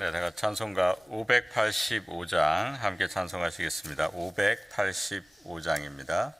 네, 내가 찬송가 585장 함께 찬송하시겠습니다. 585장입니다.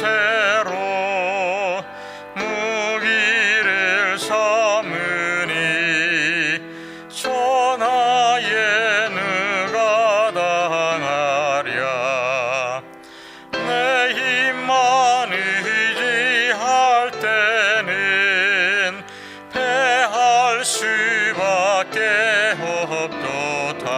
권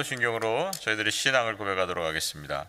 사도신경으로 저희들이 신앙을 고백하도록 하겠습니다.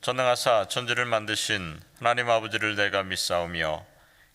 전능하사 천지를 만드신 하나님 아버지를 내가 믿사오며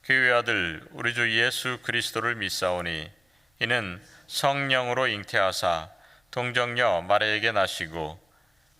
그의 아들 우리 주 예수 그리스도를 믿사오니 이는 성령으로 잉태하사 동정녀 마리에게 나시고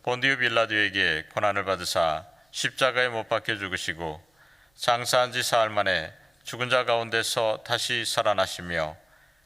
본디우 빌라도에게 고난을 받으사 십자가에 못 박혀 죽으시고 장사한 지 사흘 만에 죽은 자 가운데서 다시 살아나시며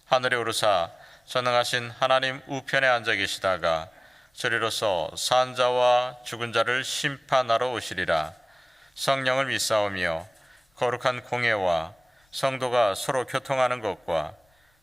하늘에 오르사 전능하신 하나님 우편에 앉아 계시다가 저리로서 산 자와 죽은 자를 심판하러 오시리라 성령을 믿사오며 거룩한 공예와 성도가 서로 교통하는 것과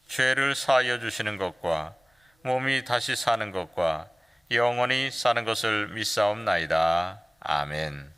죄를 사하여 주시는 것과 몸이 다시 사는 것과 영원히 사는 것을 믿사옵나이다 아멘.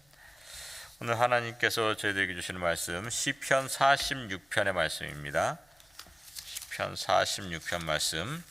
오늘 하나님께서 저희들에게 주시는 말씀 시편 46편의 말씀입니다. 시편 46편 말씀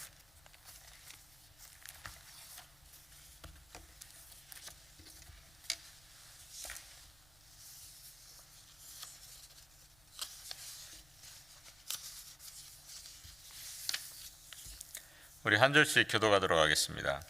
우리 한 절씩 교도가도록 하겠습니다.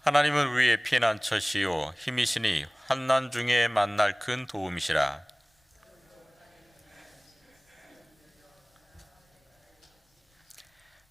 하나님은 우리의 피난처시요 힘이시니 환난 중에 만날 큰 도움이시라.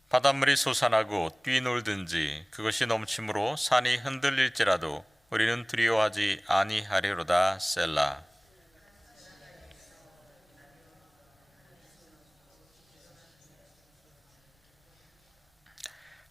바닷물이 솟아나고 뛰놀든지 그것이 넘침으로 산이 흔들릴지라도 우리는 두려워하지 아니하리로다 셀라.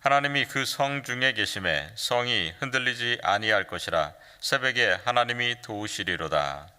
하나님이 그 성 중에 계심에 성이 흔들리지 아니할 것이라 새벽에 하나님이 도우시리로다.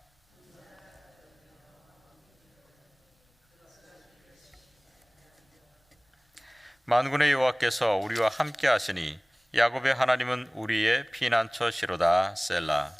만군의 여호와께서 우리와 함께 하시니 야곱의 하나님은 우리의 피난처시로다. 셀라.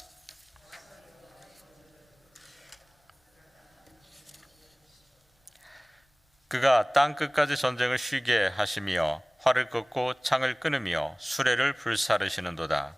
그가 땅 끝까지 전쟁을 쉬게 하시며 활을 꺾고 창을 끊으며 수레를 불사르시는도다.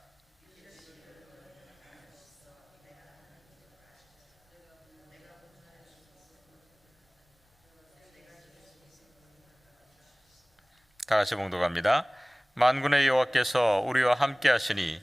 다 같이 봉독합니다. 만군의 여호와께서 우리와 함께 하시니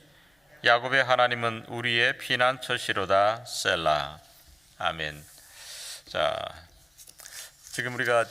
야곱의 하나님은 우리의 피난처시로다 셀라. 아멘. 자, 지금 우리가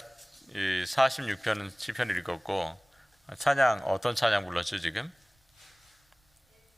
이 46편 시편을 읽었고 찬양 어떤 찬양 불렀죠 지금?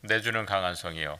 내주는 강한 성이요.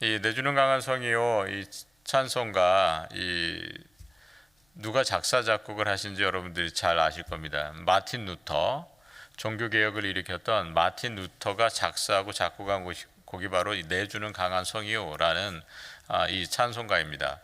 이 내주는 강한 성이요. 이 찬송가 이 누가 작사 작곡을 하신지 여러분들이 잘 아실 겁니다. 마틴 루터 종교 개혁을 일으켰던 마틴 루터가 작사하고 작곡한 곡이, 곡이 바로 이 내주는 강한 성이요라는 아, 이 찬송가입니다.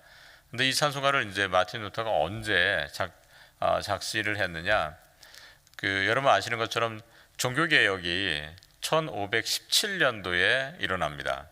근데 이 찬송가를 이제 마틴 루터가 언제 작 아, 작시를 했느냐? 그 여러분 아시는 것처럼 종교 개혁이 1517년도에 일어납니다.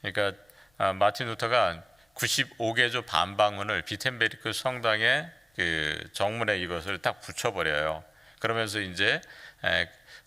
그러니까 아, 마틴 루터가 95개조 반박문을 비텐베리크 성당에 그 정문에 이것을 딱 붙여버려요. 그러면서 이제 에,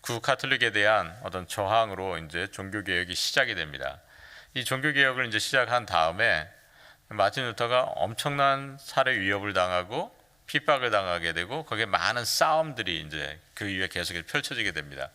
구카톨릭에 대한 어떤 저항으로 이제 종교 개혁이 시작이 됩니다. 이 종교 개혁을 이제 시작한 다음에 마틴 루터가 엄청난 살해 위협을 당하고 핍박을 당하게 되고 거기에 많은 싸움들이 이제 그 이후에 계속 펼쳐지게 됩니다.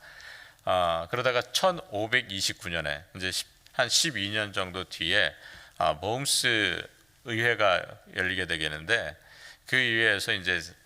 아, 그러다가 1529년에 이제 한 12년 정도 뒤에 아, 모음스 의회가 열리게 되겠는데 그 의회에서 이제 아,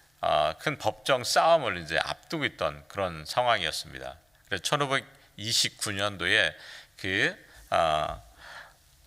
큰 법정 싸움을 이제 앞두고 있던 그런 상황이었습니다. 그래서 1529년도에 그 아,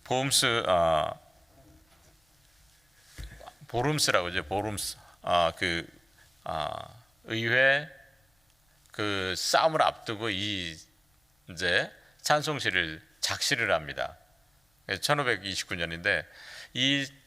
보험스 아, 보름스라고 이제 보름스 아, 그 아, 의회 그 싸움을 앞두고 이 이제 찬송시를 작시를 합니다. 1529년인데 이, 아,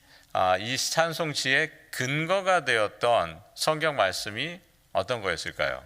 이 찬송시의 근거가 되었던 성경 말씀이 어떤 거였을까요?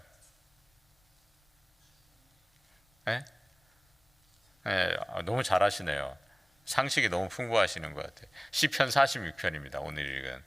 네? 네, 너무 잘하시네요. 상식이 너무 풍부하시는 것 같아요. 시편 46편입니다. 오늘 읽은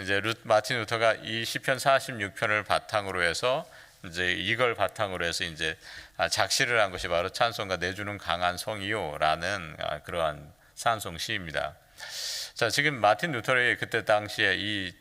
이제 루, 마틴 루터가 이 시편 46편을 바탕으로 해서 이제 이걸 바탕으로 해서 이제 아, 작시를 한 것이 바로 찬송가 내주는 강한 성이요라는 아, 그러한 찬송 시입니다. 자 지금 마틴 루터의 그때 당시에 이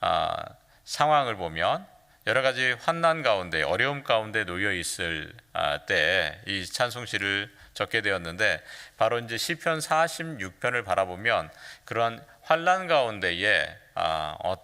아, 상황을 보면 여러 가지 환난 가운데 어려움 가운데 놓여 있을 아, 때이 찬송시를 적게 되었는데 바로 이제 시편 46편을 바라보면 그런 환난 가운데에 아, 어,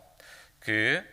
그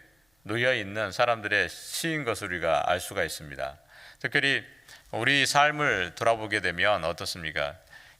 놓여 있는 사람들의 시인 것을 우리가 알 수가 있습니다. 특별히 우리 삶을 돌아보게 되면 어떻습니까?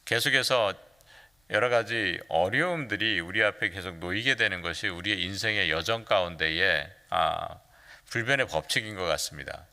계속해서 여러 가지 어려움들이 우리 앞에 계속 놓이게 되는 것이 우리의 인생의 여정 가운데에 아, 불변의 법칙인 것 같습니다.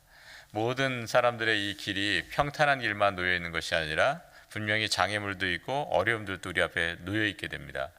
모든 사람들의 이 길이 평탄한 길만 놓여 있는 것이 아니라 분명히 장애물도 있고 어려움들도 우리 앞에 놓여 있게 됩니다.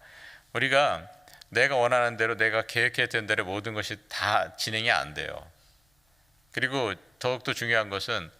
우리가 내가 원하는 대로 내가 계획했던 대로 모든 것이 다 진행이 안 돼요. 그리고 더욱더 중요한 것은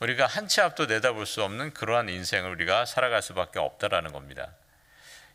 우리가 한 치 앞도 내다볼 수 없는 그러한 인생을 우리가 살아갈 수밖에 없다라는 겁니다.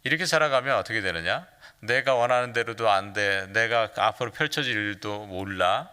이렇게 살아가면 어떻게 되느냐? 내가 원하는 대로도 안 돼. 내가 앞으로 펼쳐질 일도 몰라.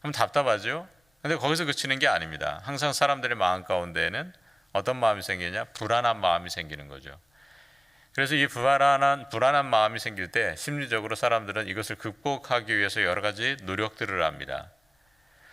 그럼 답답하죠? 근데 거기서 그치는 게 아닙니다. 항상 사람들의 마음 가운데에는 어떤 마음이 생기냐? 불안한 마음이 생기는 거죠. 그래서 이 불안한 불안한 마음이 생길 때 심리적으로 사람들은 이것을 극복하기 위해서 여러 가지 노력들을 합니다.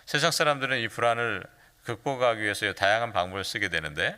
세상 사람들은 이 불안을 극복하기 위해서 다양한 방법을 쓰게 되는데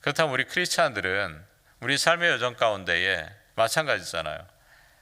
그렇다면 우리 크리스찬들은 우리 삶의 여정 가운데에 마찬가지잖아요.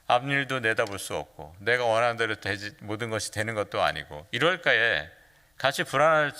앞일도 내다볼 수 없고 내가 원하는 대로 되지, 모든 것이 되는 것도 아니고 이럴까에 같이 불안할,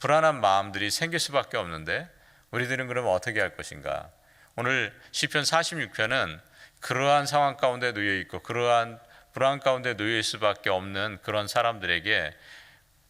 불안한 마음들이 생길 수밖에 없는데 우리들은 그러면 어떻게 할 것인가? 오늘 시편 46편은 그러한 상황 가운데 놓여 있고 그러한 불안 가운데 놓여 있을 수밖에 없는 그런 사람들에게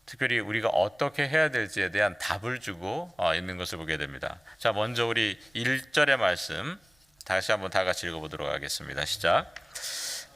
특별히 우리가 어떻게 해야 될지에 대한 답을 주고 어, 있는 것을 보게 됩니다. 자, 먼저 우리 1절의 말씀 다시 한번 다 같이 읽어보도록 하겠습니다. 시작.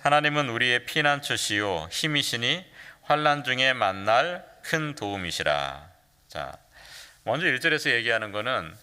하나님은 우리의 피난처시요 힘이시니 환난 중에 만날 큰 도움이시라. 자, 먼저 1절에서 얘기하는 거는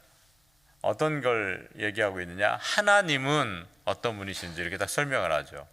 어떤 걸 얘기하고 있느냐? 하나님은 어떤 분이신지 이렇게 딱 설명을 하죠.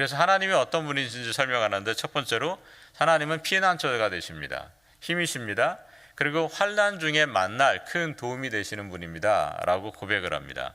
그래서 하나님이 어떤 분이신지 설명하는데 첫 번째로 하나님은 피난처가 되십니다. 힘이십니다. 그리고 환난 중에 만날 큰 도움이 되시는 분입니다라고 고백을 합니다.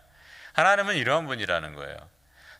하나님은 이러한 분이라는 거예요.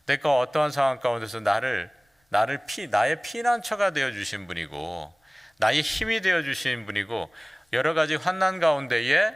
내가 어떠한 상황 가운데서 나를 나를 피 나의 피난처가 되어 주신 분이고 나의 힘이 되어 주신 분이고 여러 가지 환난 가운데에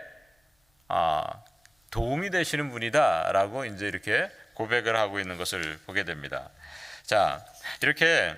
아, 도움이 되시는 분이다라고 이제 이렇게 고백을 하고 있는 것을 보게 됩니다. 자, 이렇게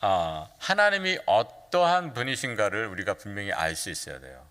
아, 하나님이 어떠한 분이신가를 우리가 분명히 알 수 있어야 돼요.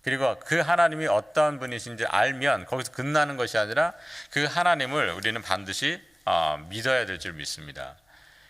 그리고 그 하나님이 어떠한 분이신지 알면 거기서 끝나는 것이 아니라 그 하나님을 우리는 반드시 아, 믿어야 될 줄 믿습니다.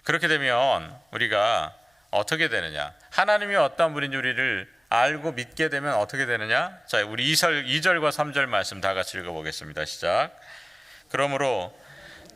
그렇게 되면 우리가 어떻게 되느냐? 하나님이 어떠한 분인지 우리를 알고 믿게 되면 어떻게 되느냐? 자, 우리 2절, 2절과 3절 말씀 다 같이 읽어보겠습니다. 시작. 그러므로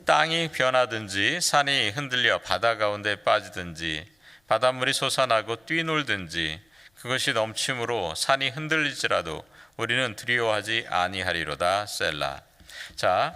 땅이 변하든지 산이 흔들려 바다 가운데 빠지든지 바닷물이 솟아나고 뛰놀든지 그것이 넘침으로 산이 흔들릴지라도 우리는 두려워하지 아니하리로다 셀라. 자,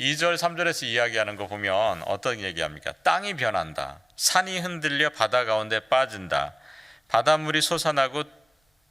2절 3절에서 이야기하는 거 보면 어떤 얘기합니까? 땅이 변한다. 산이 흔들려 바다 가운데 빠진다. 바닷물이 솟아나고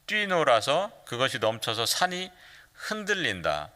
뛰놀아서 그것이 넘쳐서 산이 흔들린다.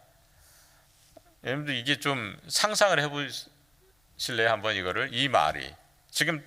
여러분들 이게 좀 상상을 해보실래요? 한번 이거를 이 말이 지금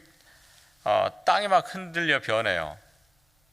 어, 땅이 막 흔들려 변해요.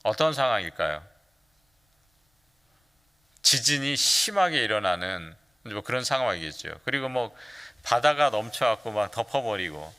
어떤 상황일까요? 지진이 심하게 일어나는 뭐 그런 상황이겠죠. 그리고 뭐 바다가 넘쳐갖고 막 덮어버리고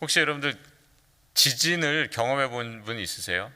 혹시 여러분들 지진을 경험해 본 분 있으세요?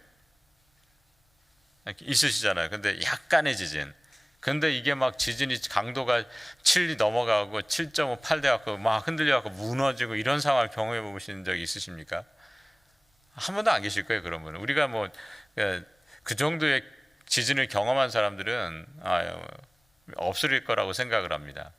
있으시잖아요. 근데 약간의 지진. 근데 이게 막 지진이 강도가 7이 넘어가고 7.5, 8 돼갖고 막 흔들려갖고 무너지고 이런 상황을 경험해 보신 적 있으십니까? 한 번도 안 계실 거예요, 그런 분은. 우리가 뭐 그 정도의 지진을 경험한 사람들은 없을 거라고 생각을 합니다.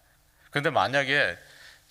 근데 만약에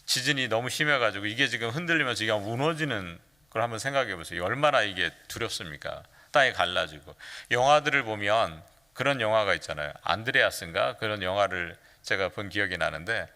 지진이 너무 심해가지고 이게 지금 흔들리면서 이게 무너지는 걸 한번 생각해 보세요. 얼마나 이게 두렵습니까? 땅이 갈라지고 영화들을 보면 그런 영화가 있잖아요. 안드레아스인가 그런 영화를 제가 본 기억이 나는데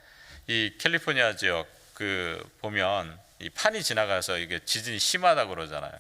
이 캘리포니아 지역 그 보면 이 판이 지나가서 이게 지진이 심하다고 그러잖아요.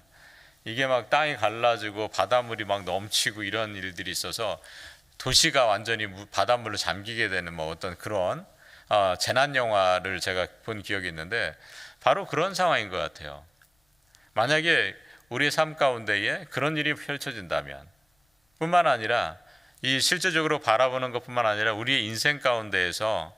이게 막 땅이 갈라지고 바닷물이 막 넘치고 이런 일들이 있어서 도시가 완전히 바닷물로 잠기게 되는 뭐 어떤 그런 어, 재난 영화를 제가 본 기억이 있는데 바로 그런 상황인 것 같아요. 만약에 우리의 삶 가운데에 그런 일이 펼쳐진다면 뿐만 아니라 이 실제적으로 바라보는 것뿐만 아니라 우리의 인생 가운데에서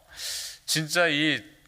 진짜 이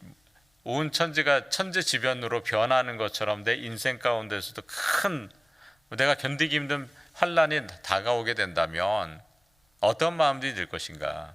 온 천지가 천재지변으로 변하는 것처럼 내 인생 가운데서도 큰 내가 견디기 힘든 환란이 다가오게 된다면 어떤 마음들이 들 것인가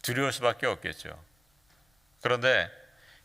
두려울 수밖에 없겠죠. 그런데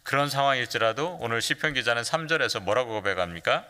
그런 상황일지라도 오늘 시편 기자는 3절에서 뭐라고 고백합니까?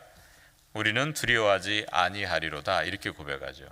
우리는 두려워하지 아니하리로다 이렇게 고백하죠.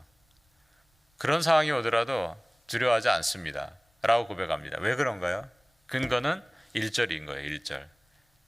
그런 상황이 오더라도 두려워하지 않습니다. 라고 고백합니다. 왜 그런가요? 근거는 1절인 거예요. 1절.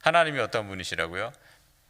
하나님이 어떤 분이시라고요?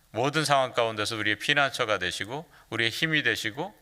모든 상황 가운데서 우리의 피난처가 되시고 우리의 힘이 되시고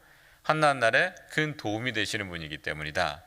한난 날에 큰 도움이 되시는 분이기 때문이다.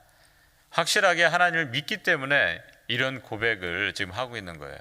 확실하게 하나님을 믿기 때문에 이런 고백을 지금 하고 있는 거예요.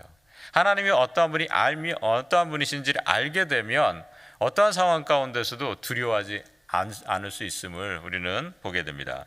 하나님이 어떠한 분이 알미 어떠한 분이신지를 알게 되면 어떠한 상황 가운데서도 두려워하지 않을 수 있음을 우리는 보게 됩니다.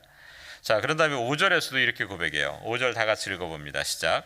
자, 그런 다음에 5절에서도 이렇게 고백해요. 5절 다 같이 읽어봅니다. 시작.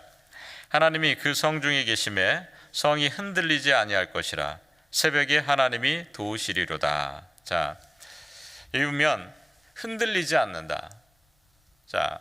하나님이 그 성 중에 계심에 성이 흔들리지 아니할 것이라 새벽에 하나님이 도우시리로다. 자, 여기 보면 흔들리지 않는다. 자,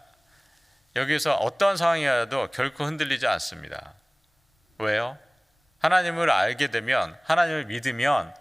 여기서 어떠한 상황이라도 결코 흔들리지 않습니다. 왜요? 하나님을 알게 되면 하나님을 믿으면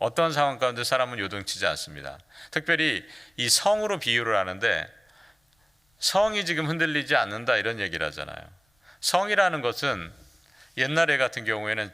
어떤 상황 가운데 사람은 요동치지 않습니다. 특별히 이 성으로 비유를 하는데 성이 지금 흔들리지 않는다 이런 얘기를 하잖아요. 성이라는 것은 옛날에 같은 경우에는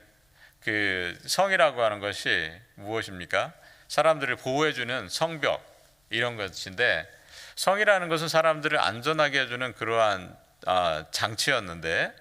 그 성이라고 하는 것이 무엇입니까? 사람들을 보호해주는 성벽 이런 것인데 성이라는 것은 사람들을 안전하게 해주는 그러한 아, 장치였는데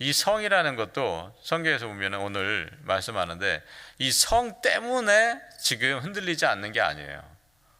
이 성이라는 것도 성경에서 보면 오늘 말씀하는데 이 성 때문에 지금 흔들리지 않는 게 아니에요.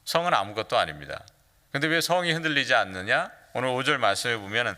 성은 아무것도 아닙니다. 근데 왜 성이 흔들리지 않느냐? 오늘 5절 말씀에 보면은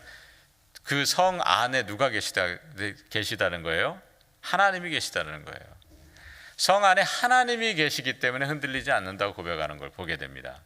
그 성 안에 누가 계시다, 계시다는 거예요? 하나님이 계시다는 거예요. 성 안에 하나님이 계시기 때문에 흔들리지 않는다고 고백하는 걸 보게 됩니다.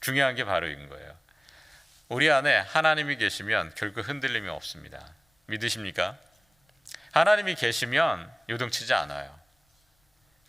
중요한 게 바로 이건 거예요. 우리 안에 하나님이 계시면 결국 흔들림이 없습니다. 믿으십니까? 하나님이 계시면 요동치지 않아요.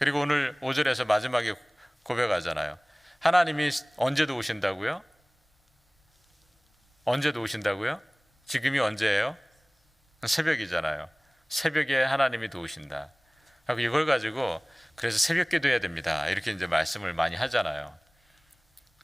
그리고 오늘 5절에서 마지막에 고백하잖아요. 하나님이 언제도 오신다고요? 언제도 오신다고요? 지금이 언제예요? 새벽이잖아요. 새벽에 하나님이 도우신다. 하고 이걸 가지고 그래서 새벽 기도해야 됩니다. 이렇게 이제 말씀을 많이 하잖아요.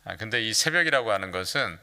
아, 근데 이 새벽이라고 하는 것은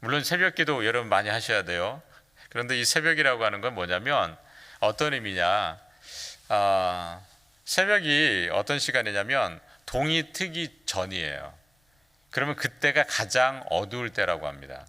물론 새벽 기도 여러분 많이 하셔야 돼요. 그런데 이 새벽이라고 하는 건 뭐냐면 어떤 의미냐? 아, 새벽이 어떤 시간이냐면 동이 트기 전이에요. 그러면 그때가 가장 어두울 때라고 합니다.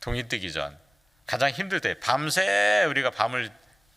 동이 뜨기 전. 가장 힘들 때 밤새 우리가 밤을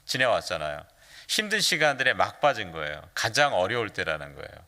지내왔잖아요. 힘든 시간들에 막 빠진 거예요. 가장 어려울 때라는 거예요.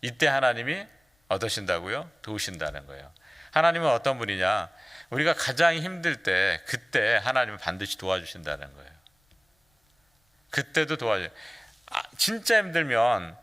이때 하나님이 어떠신다고요? 도우신다는 거예요. 하나님은 어떤 분이냐? 우리가 가장 힘들 때 그때 하나님은 반드시 도와주신다는 거예요. 그때도 도와줘. 아, 진짜 힘들면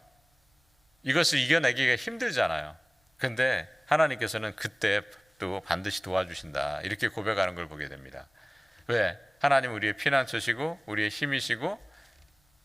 이것을 이겨내기가 힘들잖아요. 근데 하나님께서는 그때 또 반드시 도와주신다. 이렇게 고백하는 걸 보게 됩니다. 왜? 하나님 우리의 피난처시고 우리의 힘이시고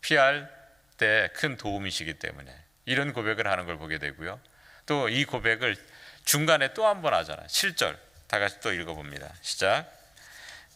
피할 때 큰 도움이시기 때문에 이런 고백을 하는 걸 보게 되고요. 또 이 고백을 중간에 또 한 번 하잖아요. 7절 다 같이 또 읽어 봅니다. 시작.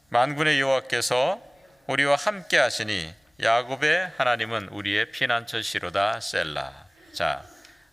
만군의 여호와께서 우리와 함께 하시니 야곱의 하나님은 우리의 피난처시로다 셀라. 자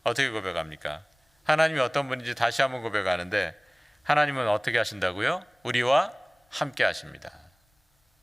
어떻게 고백합니까? 하나님이 어떤 분인지 다시 한번 고백하는데 하나님은 어떻게 하신다고요? 우리와 함께 하십니다.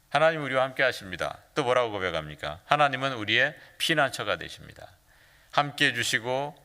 하나님 우리와 함께 하십니다. 또 뭐라고 고백합니까? 하나님은 우리의 피난처가 되십니다. 함께 해 주시고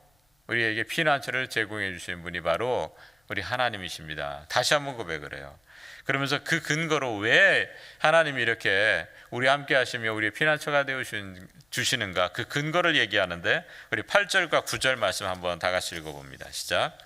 우리에게 피난처를 제공해 주시는 분이 바로 우리 하나님이십니다. 다시 한번 고백을 해요. 그러면서 그 근거로 왜 하나님이 이렇게 우리 함께 하시며 우리의 피난처가 되어 주시는가 그 근거를 얘기하는데 우리 8절과 9절 말씀 한번 다 같이 읽어 봅니다. 시작.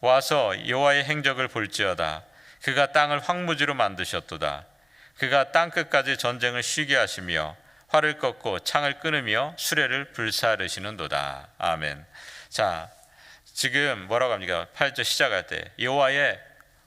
와서 여호와의 행적을 볼지어다 그가 땅을 황무지로 만드셨도다 그가 땅 끝까지 전쟁을 쉬게 하시며 활을 꺾고 창을 끊으며 수레를 불사르시는도다. 아멘. 자, 지금 뭐라고 합니까? 8절 시작할 때 여호와의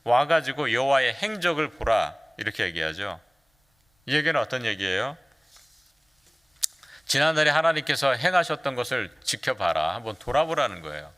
와 가지고 여호와의 행적을 보라 이렇게 얘기하죠. 이 얘기는 어떤 얘기예요? 지난날에 하나님께서 행하셨던 것을 지켜봐라. 한번 돌아보라는 거예요.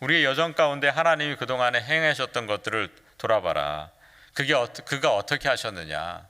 우리의 여정 가운데 하나님이 그동안에 행하셨던 것들을 돌아봐라. 그게 어, 그가 어떻게 하셨느냐?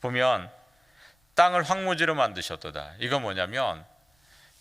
보면 땅을 황무지로 만드셨도다. 이거 뭐냐면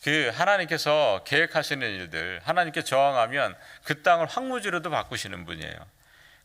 그 하나님께서 계획하시는 일들, 하나님께 저항하면 그 땅을 황무지로도 바꾸시는 분이에요.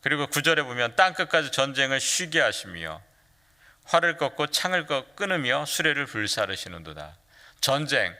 그리고 구절에 보면 땅 끝까지 전쟁을 쉬게 하시며 활을 꺾고 창을 끊으며 수레를 불사르시는도다. 전쟁,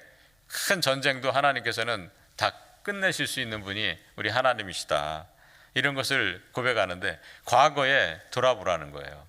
큰 전쟁도 하나님께서는 다 끝내실 수 있는 분이 우리 하나님이시다. 이런 것을 고백하는데 과거에 돌아보라는 거예요.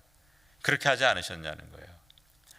그렇게 하지 않으셨냐는 거예요.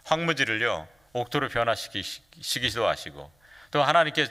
황무지를요 옥토로 변화시키기도 하시고 또 하나님께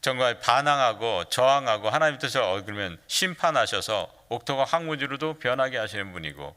정말 반항하고 저항하고 하나님 뜻을 어기면 심판하셔서 옥토가 황무지로도 변하게 하시는 분이고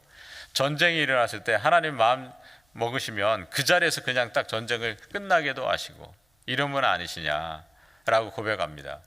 전쟁이 일어났을 때 하나님 마음 먹으시면 그 자리에서 그냥 딱 전쟁을 끝나게도 하시고 이런 분 아니시냐라고 고백합니다.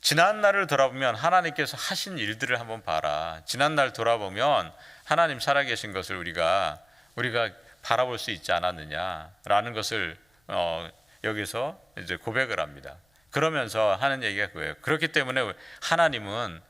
지난 날을 돌아보면 하나님께서 하신 일들을 한번 봐라. 지난 날 돌아보면 하나님 살아계신 것을 우리가 우리가 바라볼 수 있지 않았느냐라는 것을 어, 여기서 이제 고백을 합니다. 그러면서 하는 얘기가 그거예요. 그렇기 때문에 하나님은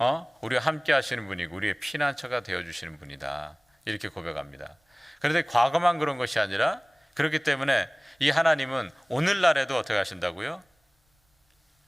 어? 우리와 함께 하시는 분이고 우리의 피난처가 되어 주시는 분이다. 이렇게 고백합니다. 그런데 과거만 그런 것이 아니라 그렇기 때문에 이 하나님은 오늘날에도 어떻게 하신다고요?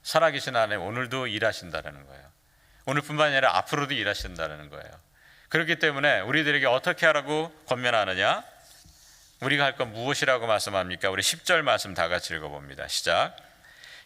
살아계신 하나님 오늘도 일하신다는 거예요. 오늘뿐만 아니라 앞으로도 일하신다는 거예요. 그렇기 때문에 우리들에게 어떻게 하라고 권면하느냐? 우리가 할 건 무엇이라고 말씀합니까? 우리 10절 말씀 다 같이 읽어봅니다. 시작.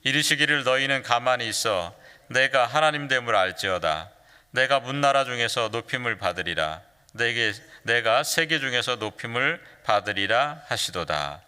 이르시기를 너희는 가만히 있어 내가 하나님 됨을 알지어다. 내가 문나라 중에서 높임을 받으리라. 내게 내가 세계 중에서 높임을 받으리라 하시도다.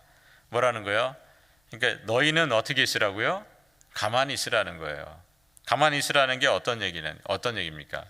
뭐라는 거예요? 그러니까 너희는 어떻게 있으라고요? 가만히 있으라는 거예요. 가만히 있으라는 게 어떤 얘기는 어떤 얘기입니까?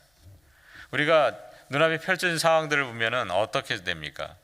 우리가 눈앞에 펼쳐진 상황들을 보면은 어떻게 됩니까?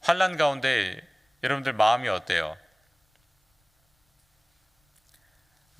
환란 가운데 여러분들 마음이 어때요?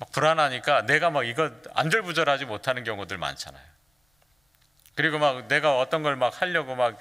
막 불안하니까 내가 막 이거 안절부절하지 못하는 경우들 많잖아요. 그리고 막 내가 어떤 걸 막 하려고 막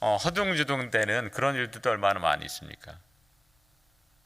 어, 허둥지둥 되는 그런 일들도 얼마나 많이 있습니까?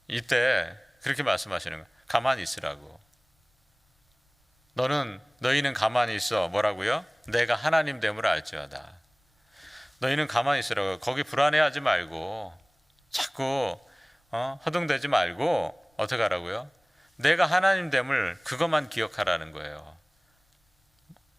이때 그렇게 말씀하시는 거예요. 가만히 있으라고. 너는 너희는 가만히 있어. 뭐라고요? 내가 하나님 됨을 알지어다. 너희는 가만히 있으라고. 거기 불안해하지 말고 자꾸 어? 허둥대지 말고 어떻게 하라고요? 내가 하나님 됨을 그것만 기억하라는 거예요.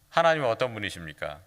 하나님은 어떤 분이십니까?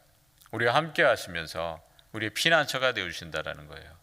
우리와 함께 하시면서 우리의 피난처가 되어 주신다라는 거예요.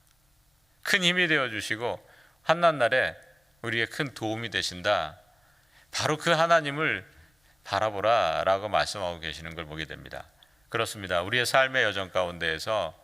큰 힘이 되어 주시고 한난 날에 우리의 큰 도움이 되신다. 바로 그 하나님을 바라보라라고 말씀하고 계시는 걸 보게 됩니다. 그렇습니다. 우리의 삶의 여정 가운데에서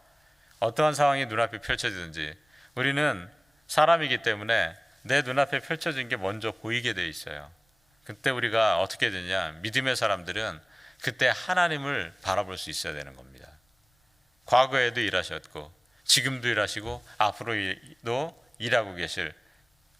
어떠한 상황이 눈앞에 펼쳐지든지 우리는 사람이기 때문에 내 눈앞에 펼쳐진 게 먼저 보이게 돼 있어요. 그때 우리가 어떻게 되냐? 믿음의 사람들은 그때 하나님을 바라볼 수 있어야 되는 겁니다. 과거에도 일하셨고 지금도 일하시고 앞으로도 일하고 계실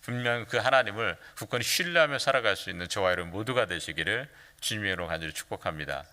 분명 그 하나님을 굳건히 신뢰하며 살아갈 수 있는 저와 여러분 모두가 되시기를 주님의 이름으로 간절히 축복합니다.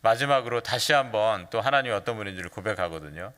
마지막으로 다시 한번 또 하나님이 어떤 분인지를 고백하거든요.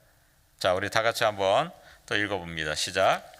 자, 우리 다 같이 한번 또 읽어봅니다. 시작.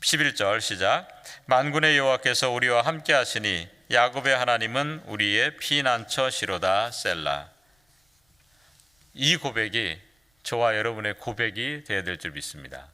11절 시작. 만군의 여호와께서 우리와 함께 하시니 야곱의 하나님은 우리의 피난처시로다 셀라. 이 고백이 저와 여러분의 고백이 되어야 될 줄 믿습니다.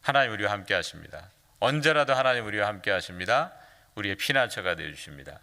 하나님 우리와 함께 하십니다. 언제라도 하나님 우리와 함께 하십니다. 우리의 피난처가 되어 주십니다.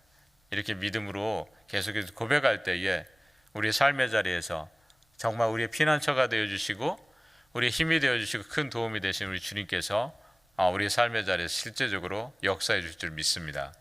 이렇게 믿음으로 계속해서 고백할 때에 우리의 삶의 자리에서 정말 우리의 피난처가 되어 주시고 우리의 힘이 되어 주시고 큰 도움이 되신 우리 주님께서 아, 우리의 삶의 자리에서 실제적으로 역사해 줄줄 믿습니다.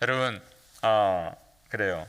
여러분, 아, 그래요.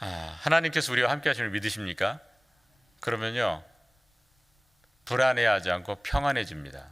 아, 하나님께서 우리와 함께 하심을 믿으십니까? 그러면요. 불안해하지 않고 평안해집니다.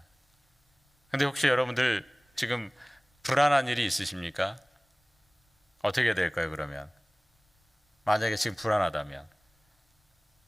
근데 혹시 여러분들 지금 불안한 일이 있으십니까? 어떻게 될까요, 그러면? 만약에 지금 불안하다면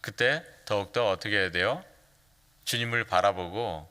그때 더욱더 어떻게 해야 돼요? 주님을 바라보고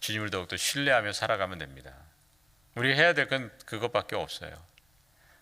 주님을 더욱더 신뢰하며 살아가면 됩니다. 우리 해야 될 건 그것밖에 없어요.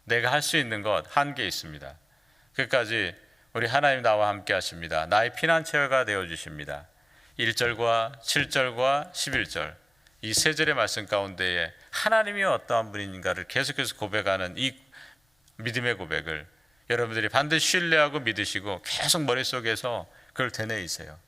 내가 할 수 있는 것한개 있습니다. 끝까지 우리 하나님 나와 함께 하십니다. 나의 피난처가 되어 주십니다. 1절과 7절과 11절 이 세 절의 말씀 가운데에 하나님이 어떠한 분인가를 계속해서 고백하는 이 믿음의 고백을 여러분들이 반드시 신뢰하고 믿으시고 계속 머릿속에서 그걸 되뇌이세요.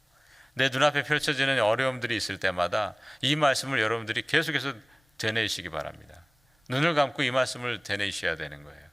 내 눈앞에 펼쳐지는 어려움들이 있을 때마다 이 말씀을 여러분들이 계속해서 되뇌이시기 바랍니다. 눈을 감고 이 말씀을 되뇌이셔야 되는 거예요.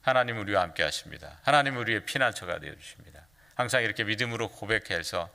하나님 우리와 함께 하십니다. 하나님 우리의 피난처가 되어 주십니다. 항상 이렇게 믿음으로 고백해서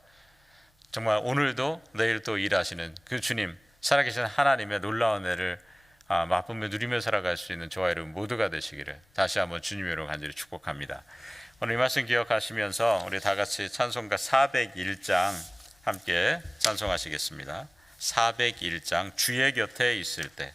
정말 오늘도 내일 또 일하시는 그 주님 살아계신 하나님의 놀라운 애를 아, 맛보며 누리며 살아갈 수 있는 저와 여러분 모두가 되시기를 다시 한번 주님의 이름으로 간절히 축복합니다. 오늘 이 말씀 기억하시면서 우리 다 같이 찬송가 401장 함께 찬송하시겠습니다. 401장 주의 곁에 있을 때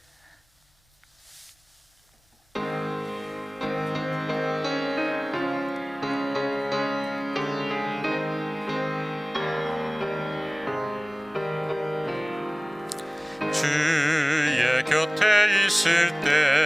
주의 곁에 있을 때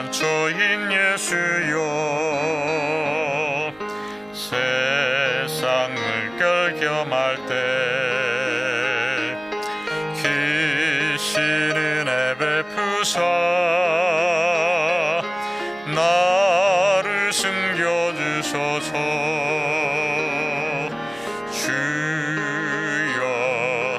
피난처인 예수여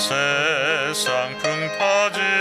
세상 풍파지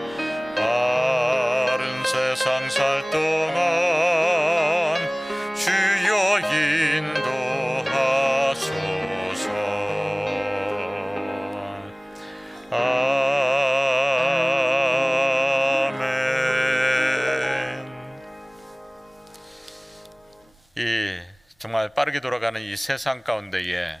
이 정말 빠르게 돌아가는 이 세상 가운데에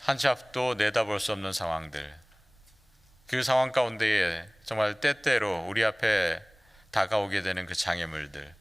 한치 앞도 내다볼 수 없는 상황들. 그 상황 가운데에 정말 때때로 우리 앞에 다가오게 되는 그 장애물들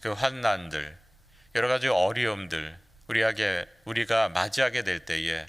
그 환난들 여러 가지 어려움들 우리에게 우리가 맞이하게 될 때에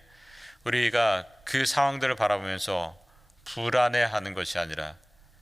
우리가 그 상황들을 바라보면서 불안해하는 것이 아니라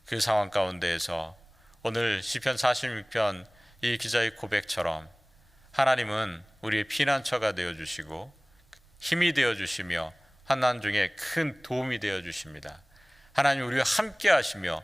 그 상황 가운데에서 오늘 시편 46편 이 기자의 고백처럼 하나님은 우리의 피난처가 되어 주시고 힘이 되어 주시며 환난 중에 큰 도움이 되어 주십니다. 하나님 우리와 함께 하시며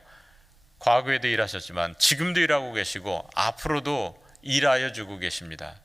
과거에도 일하셨지만 지금도 일하고 계시고 앞으로도 일하여 주고 계십니다.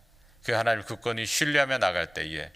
그 하나님 굳건히 신뢰하며 나갈 때에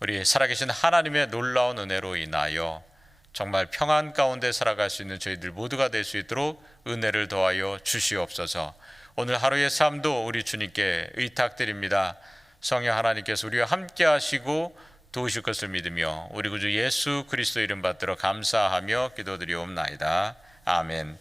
우리 살아계신 하나님의 놀라운 은혜로 인하여 정말 평안 가운데 살아갈 수 있는 저희들 모두가 될 수 있도록 은혜를 더하여 주시옵소서. 오늘 하루의 삶도 우리 주님께 의탁드립니다. 성령 하나님께서 우리와 함께 하시고 도우실 것을 믿으며 우리 구주 예수 그리스도 이름 받들어 감사하며 기도드리옵나이다. 아멘.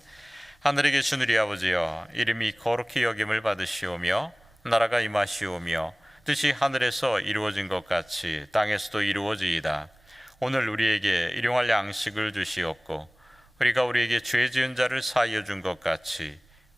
하늘에 계신 우리 아버지여 이름이 거룩히 여김을 받으시오며 나라가 임하시오며 뜻이 하늘에서 이루어진 것 같이 땅에서도 이루어지이다. 오늘 우리에게 일용할 양식을 주시옵고 우리가 우리에게 죄 지은 자를 사하여 준 것 같이